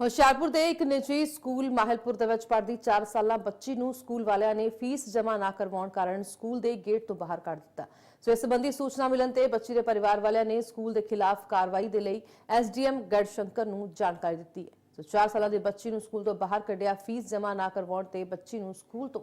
ਹੁਸ਼ਿਆਰਪੁਰ ਦੇ ਇੱਕ ਨਿੱਜੀ ਸਕੂਲ ਮਾਹਲਪੁਰ ਦੇ ਵਿੱਚ ਪੜ੍ਹਦੀ 4 ਸਾਲਾ ਬੱਚੀ ਨੂੰ ਸਕੂਲ ਵਾਲਿਆਂ ਨੇ ਫੀਸ ਜਮ੍ਹਾਂ ਨਾ ਕਰਵਾਉਣ ਕਾਰਨ ਸਕੂਲ ਦੇ ਗੇਟ ਤੋਂ ਬਾਹਰ ਕੱਢ ਦਿੱਤਾ। ਸੋ ਇਸ ਸੰਬੰਧੀ ਸੂਚਨਾ ਮਿਲਣ ਤੇ ਬੱਚੀ ਦੇ ਪਰਿਵਾਰ ਵਾਲਿਆਂ ਨੇ ਸਕੂਲ ਦੇ ਖਿਲਾਫ ਕਾਰਵਾਈ ਦੇ ਲਈ ਐਸਡੀਐਮ ਗੜਸ਼ੰਕਰ ਨੂੰ ਜਾਣਕਾਰੀ ਦਿੱਤੀ ਹੈ। ਸੋ 4 ਸਾਲਾਂ ਦੀ ਬੱਚੀ ਨੂੰ ਸਕੂਲ ਤੋਂ ਬਾਹਰ ਕੱਢਿਆ, ਫੀਸ ਜਮ੍ਹਾਂ ਨਾ ਕਰਵਾਉਣ ਤੇ ਬੱਚੀ ਨੂੰ ਸਕੂਲ ਤੋਂ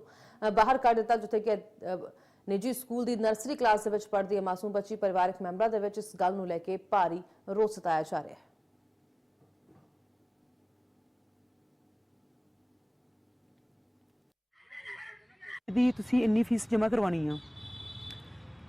ਬਾਹਰ ਕੱਢ ਦਿੱਤਾ, ਜਿੱਥੇ ਕਿ ਨਿੱਜੀ ਸਕੂਲ ਦੀ ਨਰਸਰੀ ਕਲਾਸ ਦੇ ਵਿੱਚ ਪੜ੍ਹਦੀ ਹੈ। ਮਾਸੂਮ ਬੱਚੀ ਪਰਿਵਾਰਕ ਮੈਂਬਰਾਂ ਦੇ ਵਿੱਚ ਇਸ ਗੱਲ ਨੂੰ ਲੈ ਕੇ ਭਾਰੀ ਰੋਸ ਜਤਾਇਆ ਜਾ ਰਿਹਾ ਹੈ। ਦੀ ਤੁਸੀਂ ਇੰਨੀ ਫੀਸ ਜਮ੍ਹਾਂ ਕਰਵਾਉਣੀ ਆ।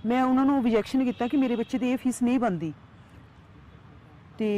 ਮੈਂ ਉਹਨਾਂ ਨੂੰ ਓਬਜੈਕਸ਼ਨ ਕੀਤਾ ਕਿ ਮੇਰੇ ਬੱਚੇ ਦੀ ਇਹ ਫੀਸ ਨਹੀਂ ਬਣਦੀ। ਤੇ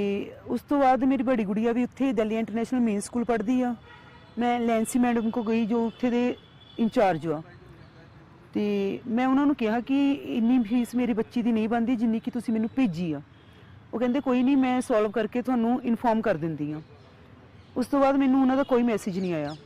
ਉਸ ਤੋਂ ਬਾਅਦ ਮੇਰੀ ਬੜੀ ਗੁੜੀਆ ਵੀ ਉੱਥੇ ਦਿੱਲੀ ਇੰਟਰਨੈਸ਼ਨਲ ਮੇਨ ਸਕੂਲ ਪੜ੍ਹਦੀ ਆ। ਮੈਂ ਲੈਂਸੀ ਮੈਡਮ ਕੋ ਗਈ ਜੋ ਉੱਥੇ ਦੇ ਇੰਚਾਰਜ ਆ। ਤੇ ਮੈਂ ਉਹਨਾਂ ਨੂੰ ਕਿਹਾ ਕਿ ਇੰਨੀ ਫੀਸ ਮੇਰੇ ਬੱਚੀ ਦੀ ਨਹੀਂ ਬਣਦੀ ਜਿੰਨੀ ਕਿ ਤੁਸੀਂ ਮੈਨੂੰ ਭੇਜੀ ਆ। ਉਹ ਕਹਿੰਦੇ, ਕੋਈ ਨਹੀਂ, ਮੈਂ ਸੋਲਵ ਕਰਕੇ ਤੁਹਾਨੂੰ ਇਨਫੋਰਮ ਕਰ ਦਿੰਦੀ ਆ। ਉਸ ਤੋਂ ਬਾਅਦ ਮੈਨੂੰ ਉਹਨਾਂ ਦਾ ਕੋਈ ਮੈਸੇਜ ਨਹੀਂ ਆਇਆ।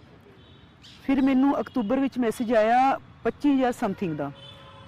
ਫਿਰ ਮੈਨੂੰ ਅਕਤੂਬਰ ਵਿੱਚ ਮੈਸੇਜ ਆਇਆ 25000 ਸਮਥਿੰਗ ਦਾ,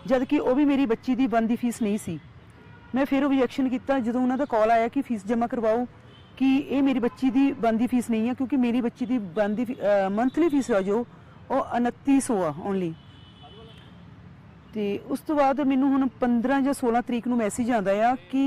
ਜਦ ਕਿ ਉਹ ਵੀ ਮੇਰੀ ਬੱਚੀ ਦੀ ਬੰਦੀ ਫੀਸ ਨਹੀਂ ਸੀ। ਮੈਂ ਫਿਰ ਓਬਜੈਕਸ਼ਨ ਕੀਤਾ, ਜਦੋਂ ਉਹਨਾਂ ਦਾ ਕਾਲ ਆਇਆ ਕਿ ਫੀਸ ਜਮ੍ਹਾਂ ਕਰਵਾਓ, ਕਿ ਇਹ ਮੇਰੀ ਬੱਚੀ ਦੀ ਬੰਦੀ ਫੀਸ ਨਹੀਂ ਹੈ ਕਿਉਂਕਿ ਮੇਰੀ ਬੱਚੀ ਦੀ ਬੰਦੀ ਮੰਥਲੀ ਫੀਸ ਹੈ ਜੋ, ਉਹ 2900 ਆ ਓਨਲੀ ਤੇ ਉਸ ਤੋਂ ਬਾਅਦ ਮੈਨੂੰ ਹੁਣ 15 ਜਾਂ 16 ਤਰੀਕ ਨੂੰ ਮੈਸੇਜ ਆਉਂਦਾ ਆ ਕਿ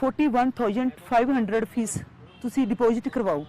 41500 ਫੀਸ ਤੁਸੀਂ ਡਿਪੋਜ਼ਿਟ ਕਰਵਾਓ।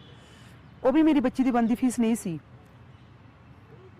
ਉਹ ਵੀ ਮੇਰੀ ਬੱਚੀ ਦੀ ਬੰਦੀ ਫੀਸ ਨਹੀਂ ਸੀ।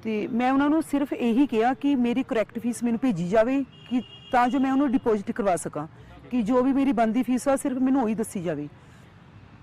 ਤੇ ਮੈਂ ਉਹਨਾਂ ਨੂੰ ਸਿਰਫ ਇਹੀ ਕਿਹਾ ਕਿ ਮੇਰੀ ਕਰੈਕਟ ਫੀਸ ਮੈਨੂੰ ਭੇਜੀ ਜਾਵੇ ਕਿ ਤਾਂ ਜੋ ਮੈਂ ਉਹਨੂੰ ਡਿਪੋਜ਼ਿਟ ਕਰਵਾ ਸਕਾਂ, ਕਿ ਜੋ ਵੀ ਮੇਰੀ ਬੰਦੀ ਫੀਸ ਆ ਸਿਰਫ ਮੈਨੂੰ ਉਹੀ ਦੱਸੀ ਜਾਵੇ।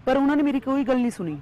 ਪਰ ਉਹਨਾਂ ਨੇ ਮੇਰੀ ਕੋਈ ਗੱਲ ਨਹੀਂ ਸੁਣੀ।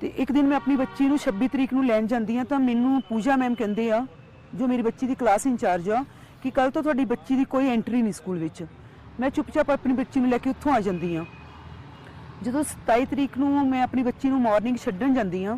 ਤੇ ਇੱਕ ਦਿਨ ਮੈਂ ਆਪਣੀ ਬੱਚੀ ਨੂੰ 26 ਤਰੀਕ ਨੂੰ ਲੈਣ ਜਾਂਦੀ ਆ ਤਾਂ ਮੈਨੂੰ ਪੂਜਾ ਮੈਮ ਕਹਿੰਦੇ ਆ, ਜੋ ਮੇਰੀ ਬੱਚੀ ਦੀ ਕਲਾਸ ਇੰਚਾਰਜ ਆ, ਕਿ ਕੱਲ ਤੋਂ ਤੁਹਾਡੀ ਬੱਚੀ ਦੀ ਕੋਈ ਐਂਟਰੀ ਨਹੀਂ ਸਕੂਲ ਵਿੱਚ। ਮੈਂ ਚੁੱਪਚਾਪ ਆਪਣੀ ਬੱਚੀ ਨੂੰ ਲੈ ਕੇ ਉੱਥੋਂ ਆ ਜਾਂਦੀ ਆ ਜਦੋਂ 27 ਤਰੀਕ ਨੂੰ ਮੈਂ ਆਪਣੀ ਬੱਚੀ ਨੂੰ ਮਾਰਨਿੰਗ ਛੱਡਣ ਜਾਂਦੀ ਆ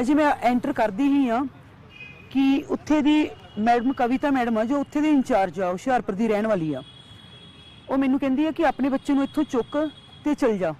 ਹਜੇ ਮੈਂ ਐਂਟਰ ਕਰਦੀ ਹੀ ਆ ਕਿ ਉੱਥੇ ਦੀ ਮੈਡਮ, ਕਵਿਤਾ ਮੈਡਮ ਆ, ਜੋ ਉੱਥੇ ਦੇ ਇੰਚਾਰਜ ਆ ਹੁਸ਼ਿਆਰਪੁਰ ਦੀ ਰਹਿਣ ਵਾਲੀ ਆ। ਉਹ ਮੈਨੂੰ ਕਹਿੰਦੀ ਆ ਕਿ ਆਪਣੇ ਬੱਚੇ ਨੂੰ ਇੱਥੋਂ ਚੁੱਕ ਤੇ ਚਲ ਜਾ।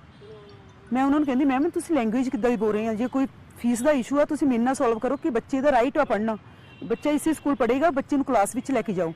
ਮੈਂ ਉਹਨਾਂ ਨੂੰ ਕਹਿੰਦੀ, ਮੈਮ, ਤੁਸੀਂ ਲੈਂਗੁਏਜ ਕਿੱਦਾਂ ਦੀ ਬੋਲ ਰਹੇ ਆ? ਜੇ ਕੋਈ ਫੀਸ ਦਾ ਇਸ਼ੂ ਆ, ਤੁਸੀਂ ਮੇਰੇ ਨਾਲ ਸੋਲਵ ਕਰੋ ਕਿ ਬੱਚੇ ਦਾ ਰਾਈਟ ਆ ਪੜ੍ਹਨਾ। ਬੱਚਾ ਇਸੇ ਸਕੂਲ ਪੜ੍ਹੇਗਾ, ਬੱਚੇ ਨੂੰ ਕਲਾਸ ਵਿੱਚ ਲੈ ਕੇ ਜਾਓ।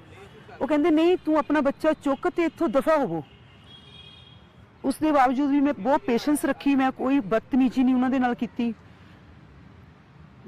ਉਹ ਕਹਿੰਦੇ, ਨਹੀਂ, ਤੂੰ ਆਪਣਾ ਬੱਚਾ ਚੁੱਕ ਤੇ ਇੱਥੋਂ ਦਫਾ ਹੋਵੋ। ਉਸ ਦੇ ਬਾਵਜੂਦ ਵੀ ਮੈਂ ਬਹੁਤ ਪੇਸ਼ੈਂਸ ਰੱਖੀ, ਮੈਂ ਕੋਈ ਬਦਤਮੀਜ਼ੀ ਨਹੀਂ ਉਹਨਾਂ ਦੇ ਨਾਲ ਕੀਤੀ।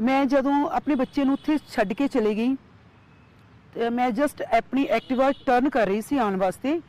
ਮੈਂ ਜਦੋਂ ਆਪਣੇ ਬੱਚੇ ਨੂੰ ਉੱਥੇ ਛੱਡ ਕੇ ਚਲੇ ਗਈ, ਤੇ ਮੈਂ ਜਸਟ ਆਪਣੀ ਐਕਟਿਵਾ ਟਰਨ ਕਰ ਰਹੀ ਸੀ ਆਉਣ ਵਾਸਤੇ,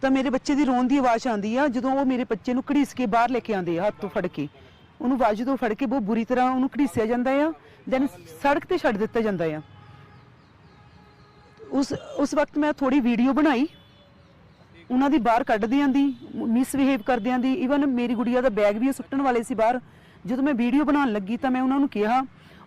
ਤਾਂ ਮੇਰੇ ਬੱਚੇ ਦੀ ਰੋਣ ਦੀ ਆਵਾਜ਼ ਆਉਂਦੀ ਆ, ਜਦੋਂ ਉਹ ਮੇਰੇ ਬੱਚੇ ਨੂੰ ਘੜੀਸ ਕੇ ਬਾਹਰ ਲੈ ਕੇ ਆਉਂਦੇ ਆ, ਹੱਥ ਤੋਂ ਫੜ ਕੇ। ਉਹਨੂੰ ਬਾਜੂ ਤੋਂ ਫੜ ਕੇ ਬਹੁਤ ਬੁਰੀ ਤਰ੍ਹਾਂ ਉਹਨੂੰ ਘੜੀਸਿਆ ਜਾਂਦਾ ਆ ਦੈਨ ਸੜਕ ਤੇ ਛੱਡ ਦਿੱਤਾ ਜਾਂਦਾ ਆ। ਉਸ ਉਸ ਵਕਤ ਮੈਂ ਥੋੜੀ ਵੀਡੀਓ ਬਣਾਈ, ਉਹਨਾਂ ਦੀ ਬਾਹਰ ਕੱਢਦਿਆਂ ਦੀ, ਮਿਸਬਿਹੇਵ ਕਰਦਿਆਂ ਦੀ ਈਵਨ ਮੇਰੀ ਗੁੜੀਆ ਦਾ ਬੈਗ ਵੀ ਸੁੱਟਣ ਵਾਲੇ ਸੀ ਬਾਹਰ ਜਦੋਂ ਮੈਂ ਵੀਡੀਓ ਬਣਾਉਣ ਲੱਗੀ ਤਾਂ ਮੈਂ ਉਹਨਾਂ ਨੂੰ ਕਿਹਾ,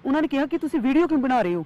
ਉਹਨਾਂ ਨੇ ਕਿਹਾ ਕਿ ਤੁਸੀਂ ਵੀਡੀਓ ਕਿਉਂ ਬਣਾ ਰਹੇ ਹੋ?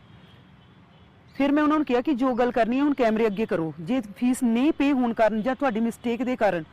ਫਿਰ ਮੈਂ ਉਹਨਾਂ ਨੂੰ ਕਿਹਾ ਕਿ ਜੋ ਗੱਲ ਕਰਨੀ ਹੈ ਹੁਣ ਕੈਮਰੇ ਅੱਗੇ ਕਰੋ। ਜੇ ਫੀਸ ਨਹੀਂ ਪੇ ਹੋਣ ਕਾਰਨ ਜਾਂ ਤੁਹਾਡੀ ਮਿਸਟੇਕ ਦੇ ਕਾਰਨ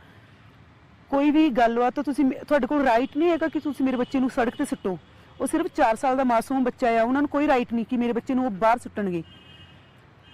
ਕੋਈ ਵੀ ਗੱਲਬਾਤ ਤਾਂ ਤੁਸੀਂ ਤੁਹਾਡੇ ਕੋਲ ਰਾਈਟ ਨਹੀਂ ਹੈਗਾ ਕਿ ਤੁਸੀਂ ਮੇਰੇ ਬੱਚੇ ਨੂੰ ਸੜਕ ਤੇ ਸੁੱਟੋ। ਉਹ ਸਿਰਫ 4 ਸਾਲ ਦਾ ਮਾਸੂਮ ਬੱਚਾ ਆ, ਉਹਨਾਂ ਨੂੰ ਕੋਈ ਰਾਈਟ ਨਹੀਂ ਕਿ ਮੇਰੇ ਬੱਚੇ ਨੂੰ ਉਹ ਬਾਹਰ ਸੁੱਟਣਗੇ।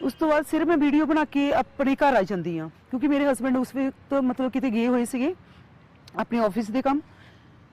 ਉਸ ਤੋਂ ਬਾਅਦ ਸਿਰਫ ਮੈਂ ਵੀਡੀਓ ਬਣਾ ਕੇ ਆਪਣੇ ਘਰ ਆ ਜਾਂਦੀ ਆ ਕਿਉਂਕਿ ਮੇਰੇ ਹਸਬੰਡ ਉਸ ਵਕਤ ਮਤਲਬ ਕਿਤੇ ਗਏ ਹੋਏ ਸੀਗੇ, ਆਪਣੇ ਆਫਿਸ ਦੇ ਕੰਮ।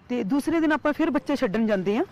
ਤੇ ਦੂਸਰੇ ਦਿਨ ਆਪਾਂ ਫਿਰ ਬੱਚੇ ਛੱਡਣ ਜਾਂਦੇ ਆ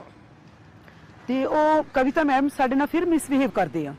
ਤੇ ਉਹ ਕਵਿਤਾ ਮੈਮ ਸਾਡੇ ਨਾਲ ਫਿਰ ਮਿਸਬਿਹੇਵ ਕਰਦੇ ਆ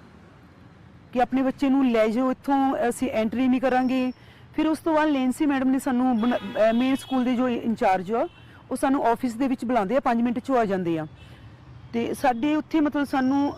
ਕਿ ਆਪਣੇ ਬੱਚੇ ਨੂੰ ਲੈ ਜਾਓ, ਇੱਥੋਂ ਅਸੀਂ ਐਂਟਰੀ ਨਹੀਂ ਕਰਾਂਗੇ। ਫਿਰ ਉਸ ਤੋਂ ਬਾਅਦ ਲੈਂਸੀ ਮੈਡਮ ਨੇ ਸਾਨੂੰ ਮੇਨ ਸਕੂਲ ਦੇ ਜੋ ਇੰਚਾਰਜ ਆ, ਉਹ ਸਾਨੂੰ ਆਫਿਸ ਦੇ ਵਿੱਚ ਬੁਲਾਉਂਦੇ ਆ 5 ਮਿੰਟ ਚ ਆ ਜਾਂਦੇ ਆ। ਤੇ ਸਾਡੇ ਉੱਥੇ ਮਤਲਬ ਸਾਨੂੰ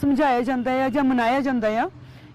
ਸਮਝਾਇਆ ਜਾਂਦਾ ਆ ਜਾਂ ਮਨਾਇਆ ਜਾਂਦਾ ਆ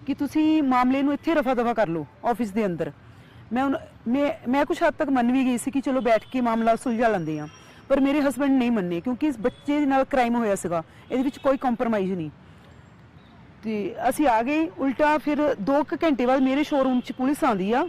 ਕਿ ਤੁਸੀਂ ਮਾਮਲੇ ਨੂੰ ਇੱਥੇ ਰਫਾ ਦਫਾ ਕਰ ਲਓ ਆਫਿਸ ਦੇ ਅੰਦਰ। ਮੈਂ ਹੁਣ- ਮੈਂ ਮੈਂ ਕੁਝ ਹੱਦ ਤੱਕ ਮੰਨ ਵੀ ਗਈ ਸੀ ਕਿ ਚਲੋ ਬੈਠ ਕੇ ਮਾਮਲਾ ਸੁਲਝਾ ਲੈਂਦੇ ਆ ਪਰ ਮੇਰੇ ਹਸਬੰਡ ਨਹੀਂ ਮੰਨੇ, ਕਿਉਂਕਿ ਇਸ ਬੱਚੇ ਦੇ ਨਾਲ ਕ੍ਰਾਈਮ ਹੋਇਆ ਸੀਗਾ। ਇਹਦੇ ਵਿੱਚ ਕੋਈ ਕੰਪਰੋਮਾਈਜ਼ ਨਹੀਂ। ਤੇ ਅਸੀਂ ਆ ਗਏ, ਉਲਟਾ ਫਿਰ 2 ਘੰਟੇ ਬਾਅਦ ਮੇਰੇ ਸ਼ੋਰੂਮ 'ਚ ਪੁਲਿਸ ਆਂਦੀ ਆ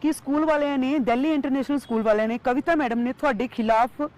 ਕਿ ਸਕੂਲ ਵਾਲਿਆਂ ਨੇ, ਦਿੱਲੀ ਇੰਟਰਨੈਸ਼ਨਲ ਸਕੂਲ ਵਾਲਿਆਂ ਨੇ ਕਵਿਤਾ ਮੈਡਮ ਨੇ ਤੁਹਾਡੇ ਖਿਲਾਫ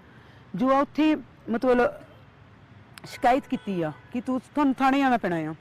ਜੋ ਆ ਉੱਥੇ ਮਤਲਬ ਸ਼ਿਕਾਇਤ ਕੀਤੀ ਆ ਕਿ ਤੂੰ ਤੁਹਾਨੂੰ ਥਾਣੇ ਆਣਾ ਪੈਣਾ ਆ।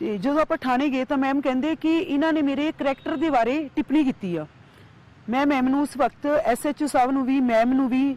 ਤੇ ਜਦੋਂ ਆਪਾਂ ਥਾਣੇ ਗਏ ਤਾਂ ਮੈਮ ਕਹਿੰਦੇ ਕਿ ਇਹਨਾਂ ਨੇ ਮੇਰੇ ਕਰੈਕਟਰ ਦੇ ਬਾਰੇ ਟਿੱਪਣੀ ਕੀਤੀ ਆ। ਮੈਂ ਮੈਮ ਨੂੰ ਉਸ ਵਕਤ ਐਸਐਚਓ ਸਾਹਿਬ ਨੂੰ ਵੀ ਮੈਮ ਨੂੰ ਵੀ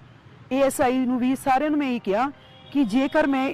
ਏਐਸਆਈ ਨੂੰ ਵੀ ਸਾਰਿਆਂ ਨੂੰ ਮੈਂ ਇਹ ਕਿਹਾ ਕਿ ਜੇਕਰ ਮੈਂ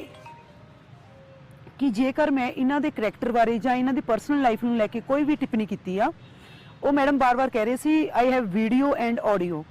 ਕਿ ਜੇਕਰ ਮੈਂ ਇਹਨਾਂ ਦੇ ਕਰੈਕਟਰ ਬਾਰੇ ਜਾਂ ਇਹਨਾਂ ਦੀ ਪਰਸਨਲ ਲਾਈਫ ਨੂੰ ਲੈ ਕੇ ਕੋਈ ਵੀ ਟਿੱਪਣੀ ਕੀਤੀ ਆ, ਉਹ ਮੈਡਮ ਬਾਰ-ਬਾਰ ਕਹਿ ਰਹੇ ਸੀ I have video and audio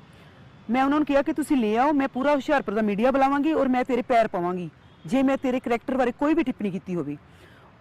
ਮੈਂ ਉਹਨਾਂ ਨੂੰ ਕਿਹਾ ਕਿ ਤੁਸੀਂ ਲੈ ਆਓ, ਮੈਂ ਪੂਰਾ ਹੁਸ਼ਿਆਰਪੁਰ ਦਾ ਮੀਡੀਆ ਬੁਲਾਵਾਂਗੀ ਔਰ ਮੈਂ ਤੇਰੇ ਪੈਰ ਪਾਵਾਂਗੀ, ਜੇ ਮੈਂ ਤੇਰੇ ਕਰੈਕਟਰ ਬਾਰੇ ਕੋਈ ਵੀ ਟਿੱਪਣੀ ਕੀਤੀ ਹੋਵੇ।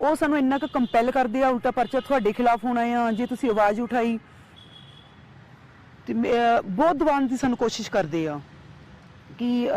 ਉਹ ਸਾਨੂੰ ਇੰਨਾ ਕੁ ਕੰਪੈਲ ਕਰਦੇ ਆ ਉਲਟਾ ਪਰਚਾ ਤੁਹਾਡੇ ਖਿਲਾਫ ਹੋਣਾ ਆ ਜੇ ਤੁਸੀਂ ਆਵਾਜ਼ ਉਠਾਈ। ਤੇ ਮੈਂ- ਬਹੁਤ ਦਬਾਉਣ ਦੀ ਸਾਨੂੰ ਕੋਸ਼ਿਸ਼ ਕਰਦੇ ਆ ਕਿ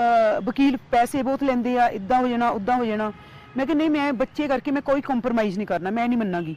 ਵਕੀਲ ਪੈਸੇ ਬਹੁਤ ਲੈਂਦੇ ਆ ਇਦਾਂ ਹੋ ਜਾਣਾ ਉਦਾਂ ਹੋ ਜਾਣਾ। ਮੈਂ ਕਿ ਨਹੀਂ ਮੈਂ ਬੱਚੇ ਕਰਕੇ ਮੈਂ ਕੋਈ ਕੰਪਰੋਮਾਈਜ਼ ਨਹੀਂ ਕਰਨਾ ਮੈਂ ਨਹੀਂ ਮੰਨਾਂਗੀ।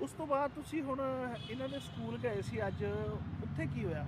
ਉਸ ਤੋਂ ਬਾਅਦ ਤੁਸੀਂ ਹੁਣ ਇਹਨਾਂ ਦੇ ਸਕੂਲ ਗਏ ਸੀ ਅੱਜ ਉੱਥੇ ਕੀ ਹੋਇਆ?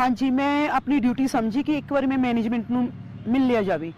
ਹਾਂਜੀ ਮੈਂ ਆਪਣੀ ਡਿਊਟੀ ਸਮਝੀ ਕਿ ਇੱਕ ਵਾਰੀ ਮੈਂ ਮੈਨੇਜਮੈਂਟ ਨੂੰ ਮਿਲ ਲਿਆ ਜਾਵੇ।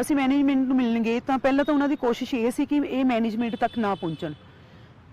ਅਸੀਂ ਮੈਨੇਜਮੈਂਟ ਨੂੰ ਮਿਲਣਗੇ ਤਾਂ ਪਹਿਲਾਂ ਤਾਂ ਉਹਨਾਂ ਦੀ ਕੋਸ਼ਿਸ਼ ਇਹ ਸੀ ਕਿ ਇਹ ਮੈਨੇਜਮੈਂਟ ਤੱਕ ਨਾ ਪਹੁੰਚਣ।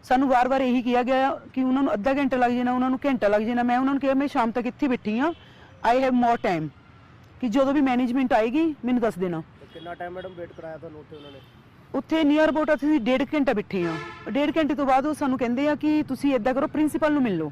ਸਾਨੂੰ ਵਾਰ-ਵਾਰ ਇਹੀ ਕਿਹਾ ਗਿਆ ਕਿ ਉਹਨਾਂ ਨੂੰ ਅੱਧਾ ਘੰਟਾ ਲੱਗ ਜਾਣਾ ਉਹਨਾਂ ਨੂੰ ਘੰਟਾ ਲੱਗ ਜਾਣਾ। ਮੈਂ ਉਹਨਾਂ ਨੂੰ ਕਿਹਾ ਮੈਂ ਸ਼ਾਮ ਤੱਕ ਇੱਥੇ ਬੈਠੀ ਆ ਆਈ ਹੈਵ ਮੋਰ ਟਾਈਮ ਕਿ ਜਦੋਂ ਵੀ ਮੈਨੇਜਮੈਂਟ ਆਏਗੀ ਮੈਨੂੰ ਦੱਸ ਦੇਣਾ। ਕਿੰਨਾ ਟਾਈਮ ਮੈਡਮ ਵੇਟ ਕਰਾਇਆ ਤੁਹਾਨੂੰ ਉੱਥੇ ਉਹਨਾਂ ਨੇ? ਉੱਥੇ ਨੀਅਰ ਅਬਾਊਟ ਅਸੀਂ ਡੇਢ ਘੰਟਾ ਬੈਠੇ ਆ ਡੇਢ ਘੰਟੇ ਤੋਂ ਬਾਅਦ ਉਹ ਸਾਨੂੰ ਕਹਿੰਦੇ ਆ ਕਿ ਤੁਸੀਂ ਇਦਾਂ ਕਰੋ ਪ੍ਰਿੰਸੀਪਲ ਨੂੰ ਮਿਲ ਲਓ।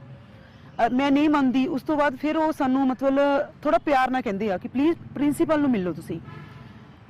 ਮੈਂ ਨਹੀਂ ਮੰਨਦੀ। ਉਸ ਤੋਂ ਬਾਅਦ ਫਿਰ ਉਹ ਸਾਨੂੰ ਮਤਲਬ ਥੋੜਾ ਪਿਆਰ ਨਾਲ ਕਹਿੰਦੇ ਆ ਕਿ ਪਲੀਜ਼ ਪ੍ਰਿੰਸੀਪਲ ਨੂੰ ਮਿਲ ਲਓ ਤੁਸੀਂ।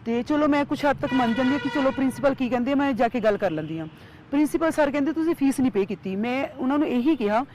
ਤੇ ਚਲੋ ਮੈਂ ਕੁਝ ਹੱਦ ਤੱਕ ਮੰਨ ਜਾਂਦੀ ਹਾਂ ਕਿ ਚਲੋ ਪ੍ਰਿੰਸੀਪਲ ਕੀ ਕਹਿੰਦੇ ਆ, ਮੈਂ ਜਾ ਕੇ ਗੱਲ ਕਰ ਲੈਂਦੀ ਹਾਂ। ਪ੍ਰਿੰਸੀਪਲ ਸਰ ਕਹਿੰਦੇ ਤੁਸੀਂ ਫੀਸ ਨਹੀਂ ਪੇ ਕੀਤੀ। ਮੈਂ ਉਹਨਾਂ ਨੂੰ ਇਹੀ ਕਿਹਾ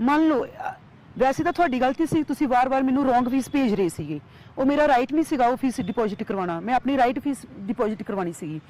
ਮੰਨ ਲਓ ਅ, ਵੈਸੇ ਤਾਂ ਤੁਹਾਡੀ ਗਲਤੀ ਸੀ ਤੁਸੀਂ ਵਾਰ-ਵਾਰ ਮੈਨੂੰ ਰੋਂਗ ਫੀਸ ਭੇਜ ਰਹੇ ਸੀਗੇ। ਉਹ ਮੇਰਾ ਰਾਈਟ ਨਹੀਂ ਸੀਗਾ ਉਹ ਫੀਸ ਡਿਪੋਜ਼ਿਟ ਕਰਵਾਉਣਾ। ਮੈਂ ਆਪਣੀ ਰਾਈਟ ਫੀਸ ਡਿਪੋਜ਼ਿਟ ਕਰਵਾਉਣੀ ਸੀਗੀ।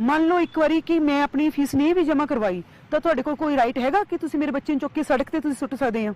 ਮੰਨ ਲਓ ਇੱਕ ਵਾਰੀ ਕਿ ਮੈਂ ਆਪਣੀ ਫੀਸ ਨਹੀਂ ਵੀ ਜਮ੍ਹਾਂ ਕਰਵਾਈ ਤਾਂ ਤੁਹਾਡੇ ਕੋਲ ਕੋਈ ਰਾਈਟ ਹੈਗਾ ਕਿ ਤੁਸੀਂ ਮੇਰੇ ਬੱਚੇ ਨੂੰ ਚੁੱਕ ਕੇ ਸੜਕ ਤੇ ਤੁਸੀਂ ਸੁੱਟ ਸਕਦੇ ਆ?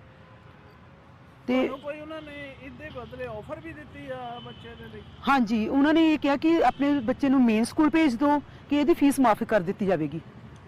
ਤੇ ਤੁਹਾਨੂੰ ਕੋਈ ਉਹਨਾਂ ਨੇ ਇਹਦੇ ਬਦਲੇ ਆਫਰ ਵੀ ਦਿੱਤੀ ਆ ਬੱਚੇ ਦੇ ਲਈ? ਹਾਂਜੀ ਉਹਨਾਂ ਨੇ ਇਹ ਕਿਹਾ ਕਿ ਆਪਣੇ ਬੱਚੇ ਨੂੰ ਮੇਨ ਸਕੂਲ ਭੇਜ ਦਿਓ ਕਿ ਇਹਦੀ ਫੀਸ ਮਾਫ ਕਰ ਦਿੱਤੀ ਜਾਵੇਗੀ।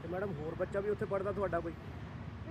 ਤੇ ਮੈਡਮ ਹੋਰ ਬੱਚਾ ਵੀ ਉੱਥੇ ਪੜਦਾ ਤੁਹਾਡਾ ਕੋਈ?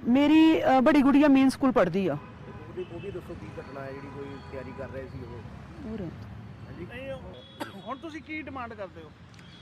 ਮੇਰੀ ਅ, ਬੜੀ ਗੁੜੀਆ ਮੇਨ ਸਕੂਲ ਪੜ੍ਹਦੀ ਆ। ਉਹਦੀ ਉਹ ਵੀ ਦੱਸੋ ਕੀ ਘਟਨਾ ਹੈ ਜਿਹੜੀ ਕੋਈ ਤਿਆਰੀ ਕਰ ਰਹੇ ਸੀ ਉਹ? ਹਾਂਜੀ। ਨਹੀਂ ਉਹ- ਹੁਣ ਤੁਸੀਂ ਕੀ ਡਿਮਾਂਡ ਕਰਦੇ ਹੋ?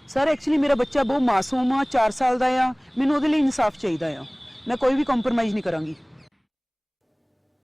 ਸਰ ਐਕਚੁਅਲੀ ਮੇਰਾ ਬੱਚਾ ਬਹੁਤ ਮਾਸੂਮ ਆ 4 ਸਾਲ ਦਾ ਆ। ਮੈਨੂੰ ਉਹਦੇ ਲਈ ਇਨਸਾਫ ਚਾਹੀਦਾ ਆ। ਮੈਂ ਕੋਈ ਵੀ ਕੰਪਰੋਮਾਈਜ਼ ਨਹੀਂ ਕਰਾਂਗੀ।